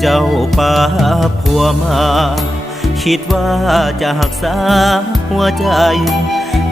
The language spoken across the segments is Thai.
เจ้าป่าผัวมา คิดว่าจะหักษาหัวใจ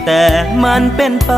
แต่มันเป็นไป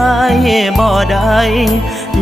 บ่ได้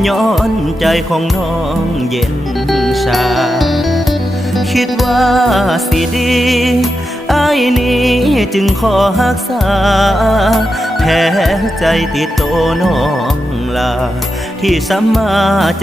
ย้อนใจของน้องเย็นชา คิดว่าสิดีไอ้นี้จึงขอหักษา แพ้ใจติดโตน้องลา ที่สัมมา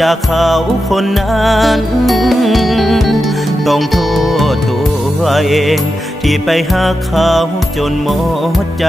จากเขาคนนั้น ต้องโทษตัวเอง ที่ไปหาเขาจนหมดใจ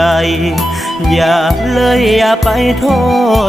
อย่าเลยอย่าไปโท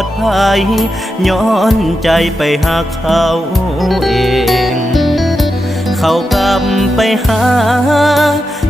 ษภัยย้อนใจไปหาเขาเอง เขากำไปหา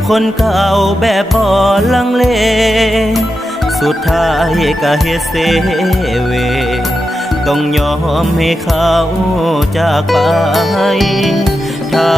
คนเก่าแบบบ่ลังเล สุดท้ายก็เฮเซเวต้องยอมให้เขาจากไป ถ้า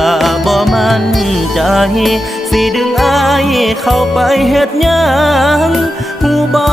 บ่มั่นใจ สิดึงอายเข้าไปเฮ็ดหยังหูบ่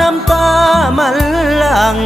น้ำตามันหลัง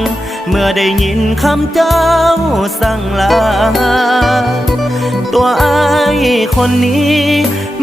เมื่อได้ยินคำเจ้าสั่งลา ตัวอายคนนี้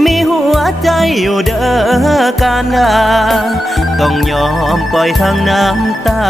มีหัวใจอยู่เด้อการดาต้องยอมปล่อยทางน้ำตา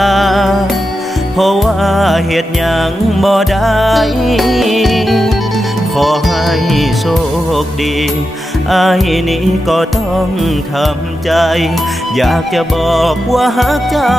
เพราะว่าเหตุยังบ่ได้ คดีไอ้ายนี้ก็ต้องทำใจ อยากจะบอกว่าหักเจ้า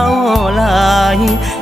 หลาย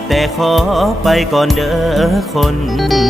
แต่ขอไปก่อนเด้อคนดี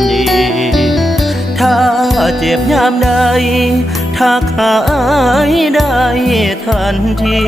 ถ้าเจ็บยามใดถ้าขายได้ทันที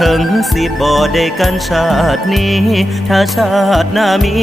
ถึงสิบ่ได้กันชาตินี้ ถ้าชาติหน้ามี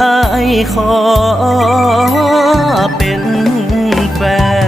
อายขอเป็นแฟน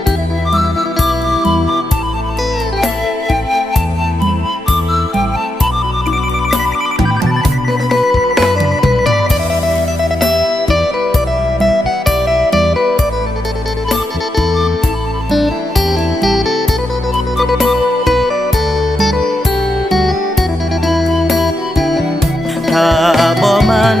น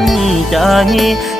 ใจ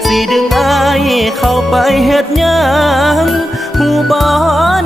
สิดึงอายเข้าไปเฮ็ดหยังหูบ่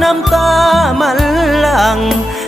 น้ำตามันหลัง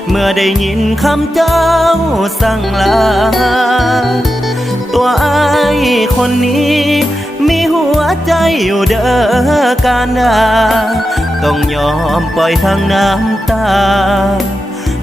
เมื่อได้ยินคำเจ้าสั่งลา ตัวอายคนนี้ มีหัวใจอยู่เด้อการดาต้องยอมปล่อยทางน้ำตา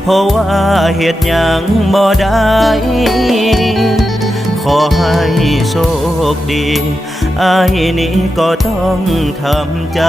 เพราะว่าเหตุหยังบ่ได้ ขอให้โชคดีไอ้ายนี้ก็ต้องทำใจ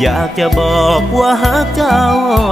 อยากจะบอกว่าหักเจ้า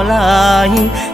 หลาย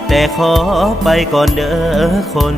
แต่ขอไปก่อนเด้อคน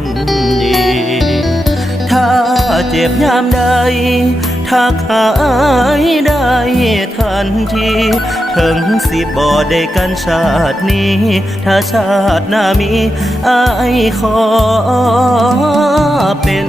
ดี ถ้าเจ็บยามใดถ้าขายได้ทันทีถึงสิบ่ได้กันชาตินี้ ถ้าชาติหน้ามีอายขอเป็น